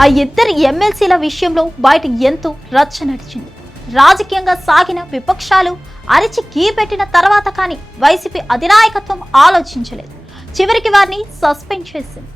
ఆ ఇద్దరి ఎమ్మెల్సీల విషయంలో బయట ఎంతో రచ్చ నడిచింది. రాజకీయంగా సాగిన విపక్షాలు అరిచి కీ పెట్టిన తర్వాత కానీ వైసీపీ అధినాయకత్వం ఆలోచించలేదు. చివరికి వారిని సస్పెండ్ చేసింది.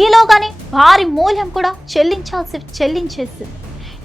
ఈలోగానే భారీ మూల్యం కూడా చెల్లించాల్సి చెల్లించేసింది.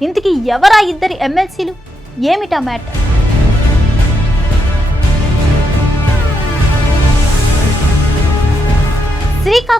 ఇంతకీ ఎవరా ఇద్దరి ఎమ్మెల్సీలు? ఏమిటా మ్యాటర్?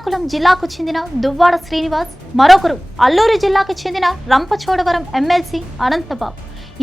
శ్రీకాకుళం జిల్లాకు చెందిన దువ్వాడ శ్రీనివాస్ మరొకరు అల్లూరు జిల్లాకు చెందిన రంపచోడవరం ఎమ్మెల్సీ అనంతబాబు.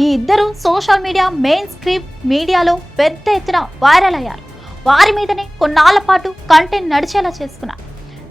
ఈ ఇద్దరు సోషల్ మీడియా మెయిన్ స్క్రీప్ మీడియాలో పెద్ద ఎత్తున వైరల్ అయ్యారు. వారి మీదనే కొన్నాళ్ళ పాటు కంటెంట్ నడిచేలా చేసుకున్నారు.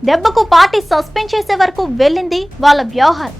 దెబ్బకు పార్టీ సస్పెండ్ చేసే వరకు వెళ్ళింది వాళ్ళ వ్యవహారం.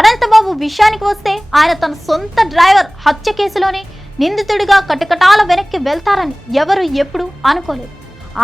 అనంతబాబు విషయానికి వస్తే ఆయన తన సొంత డ్రైవర్ హత్య కేసులోనే నిందితుడిగా కటకటాల వెనక్కి వెళ్తారని ఎవరు ఎప్పుడు అనుకోలేదు.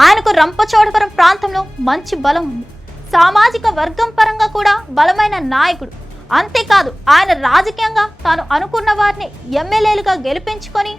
ఆయనకు రంపచోడవరం ప్రాంతంలో మంచి బలం ఉంది. సామాజిక వర్గం పరంగా కూడా బలమైన నాయకుడు. అంతేకాదు ఆయన రాజకీయంగా తాను అనుకున్న వారిని ఎమ్మెల్యేలుగా గెలిపించుకొని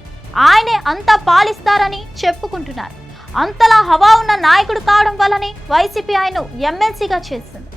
ఆయనే అంతా పాలిస్తారని చెప్పుకుంటున్నారు. అంతలా హవా ఉన్న నాయకుడు కావడం వల్లనే వైసీపీ ఆయన్ను ఎమ్మెల్సీగా చేస్తుంది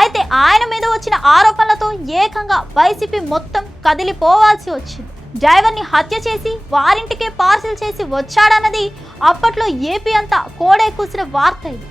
అయితే ఆయన మీద వచ్చిన ఆరోపణలతో ఏకంగా వైసీపీ మొత్తం కదిలిపోవాల్సి వచ్చింది. డ్రైవర్ని హత్య చేసి వారింటికే పార్సిల్ చేసి వచ్చాడన్నది అప్పట్లో ఏపీ అంతా కోడే కూసిన వార్త ఇది.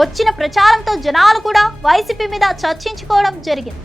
వచ్చిన ప్రచారంతో జనాలు కూడా వైసీపీ మీద చర్చించుకోవడం జరిగింది.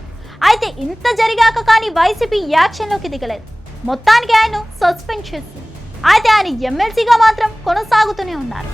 అయితే ఇంత జరిగాక కానీ వైసీపీ యాక్షన్లోకి దిగలేదు. మొత్తానికి ఆయన సస్పెండ్ చేసింది. అయితే ఆయన ఎమ్మెల్సీగా మాత్రం కొనసాగుతూనే ఉన్నారు.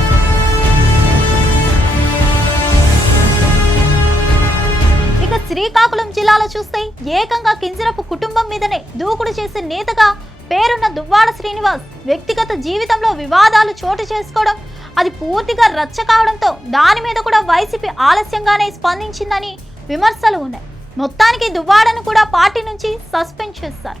ఇక శ్రీకాకుళం జిల్లాలో చూస్తే ఏకంగా కింజరపు కుటుంబం మీదనే దూకుడు చేసే నేతగా పేరున్న దువ్వాడ శ్రీనివాస్ వ్యక్తిగత జీవితంలో వివాదాలు చోటు చేసుకోవడం అది పూర్తిగా రచ్చ కావడంతో దాని మీద కూడా వైసీపీ ఆలస్యంగానే స్పందించిందని విమర్శలు ఉన్నాయి. మొత్తానికి దువ్వాడను కూడా పార్టీ నుంచి సస్పెండ్ చేస్తారు.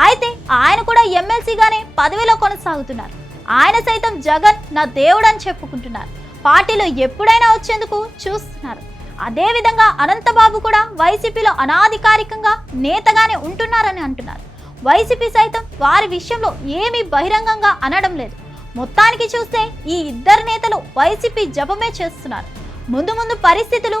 అయితే ఆయన కూడా ఎమ్మెల్సీగానే పదవిలో కొనసాగుతున్నారు. ఆయన సైతం జగన్ నా దేవుడని చెప్పుకుంటున్నారు. పార్టీలో ఎప్పుడైనా వచ్చేందుకు చూస్తున్నారు. అదేవిధంగా అనంతబాబు కూడా వైసీపీలో అనాధికారికంగా నేతగానే ఉంటున్నారని అంటున్నారు. వైసీపీ సైతం వారి విషయంలో ఏమీ బహిరంగంగా అనడం లేదు. మొత్తానికి చూస్తే ఈ ఇద్దరు నేతలు వైసీపీ జపమే చేస్తున్నారు. ముందు ముందు పరిస్థితులు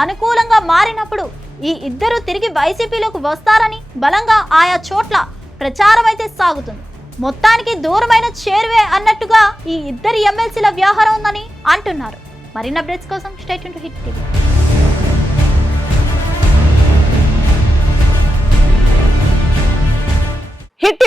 అనుకూలంగా మారినప్పుడు ఈ ఇద్దరు తిరిగి వైసీపీలోకి వస్తారని బలంగా ఆయా చోట్ల ప్రచారం అయితే సాగుతుంది. మొత్తానికి దూరమైన చేరువే అన్నట్టుగా ఈ ఇద్దరి ఎమ్మెల్సీల వ్యవహారం ఉందని అంటున్నారు. మరిన్ని అప్డేట్స్ కోసం stay tuned to Hit TV.